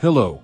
Hello.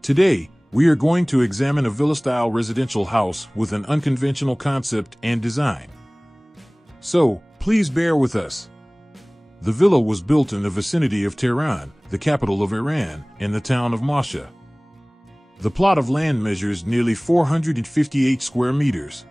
Today, we are going to examine a villa-style residential house with an unconventional concept and design. So, please bear with us. The villa was built in the vicinity of Tehran, the capital of Iran, in the town of Mosha. The plot of land measures nearly 458 square meters.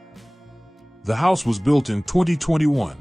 The house was built in 2021.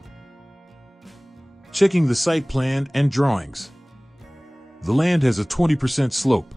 Checking the site plan and drawings. The land has a 20% slope.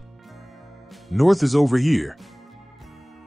North is over here.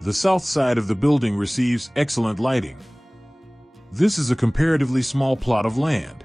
The south side of the building receives excellent lighting. This is a comparatively small plot of land.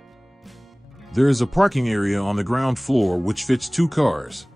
There is a parking area on the ground floor which fits two cars.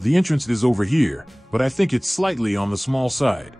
The entrance is over here, but I think it's slightly on the small side.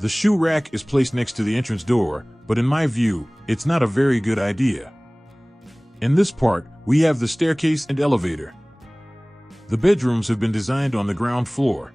The shoe rack is placed next to the entrance door, but in my view, it's not a very good idea. In this part, we have the staircase and elevator. The bedrooms have been designed on the ground floor.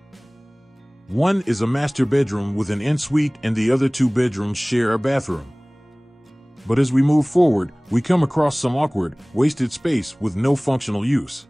One is a master bedroom with an ensuite and the other two bedrooms share a bathroom. But as we move forward, we come across some awkward, wasted space with no functional use.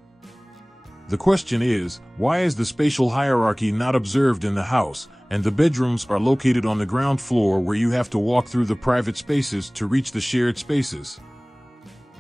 The question is, why is the spatial hierarchy not observed in the house, and the bedrooms are located on the ground floor where you have to walk through the private spaces to reach the shared spaces?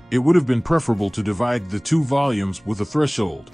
It would have been preferable to divide the two volumes with a threshold.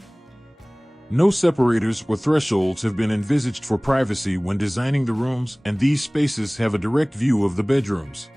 No separators or thresholds have been envisaged for privacy when designing the rooms and these spaces have a direct view of the bedrooms.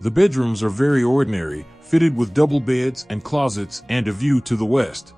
The bedrooms are very ordinary, fitted with double beds and closets and a view to the west.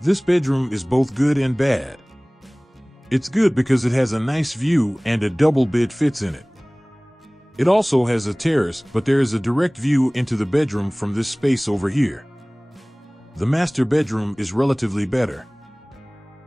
This bedroom is both good and bad. It's good because it has a nice view and a double bed fits in it. It also has a terrace, but there is a direct view into the bedroom from this space over here. The master bedroom is relatively better.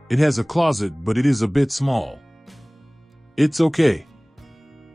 It has a closet, but it is a bit small. It's okay.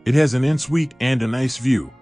It has an ensuite and a nice view.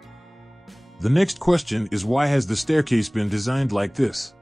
The next question is why has the staircase been designed like this?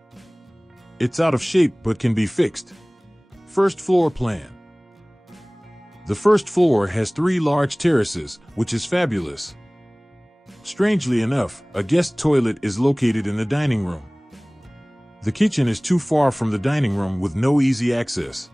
It's out of shape but can be fixed. First floor plan. The first floor has three large terraces, which is fabulous. Strangely enough, a guest toilet is located in the dining room. The kitchen is too far from the dining room with no easy access.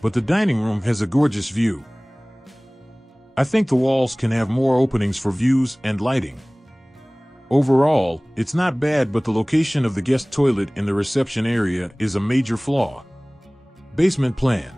But the dining room has a gorgeous view. I think the walls can have more openings for views and lighting. Overall, it's not bad but the location of the guest toilet in the reception area is a major flaw. Basement plan.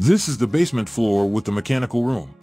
This is the basement floor with the mechanical room.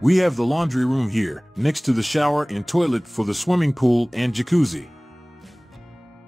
We have the laundry room here, next to the shower and toilet for the swimming pool and jacuzzi.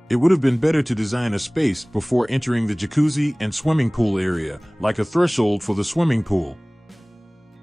It would have been better to design a space before entering the jacuzzi and swimming pool area, like a threshold for the swimming pool.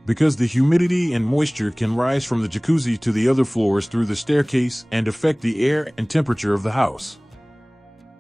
Because the humidity and moisture can rise from the jacuzzi to the other floors through the staircase and affect the air and temperature of the house.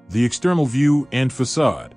The external view and facade.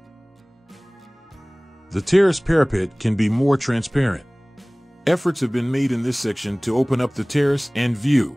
The terrace parapet can be more transparent. Efforts have been made in this section to open up the terrace and view.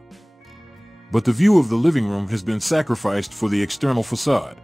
But the view of the living room has been sacrificed for the external facade.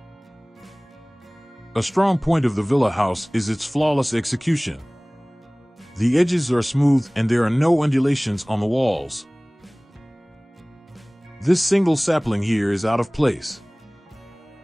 A strong point of the villa house is its flawless execution. The edges are smooth and there are no undulations on the walls. This single sapling here is out of place.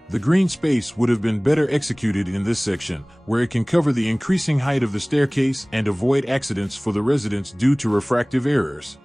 The green space would have been better executed in this section, where it can cover the increasing height of the staircase and avoid accidents for the residents due to refractive errors.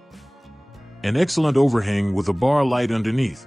An excellent overhang with a bar light underneath.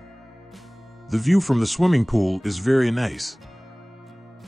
The view from the swimming pool is very nice.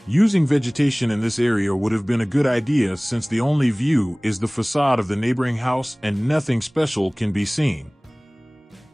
Using vegetation in this area would have been a good idea since the only view is the facade of the neighboring house and nothing special can be seen.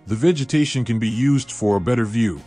The vegetation can be used for a better view.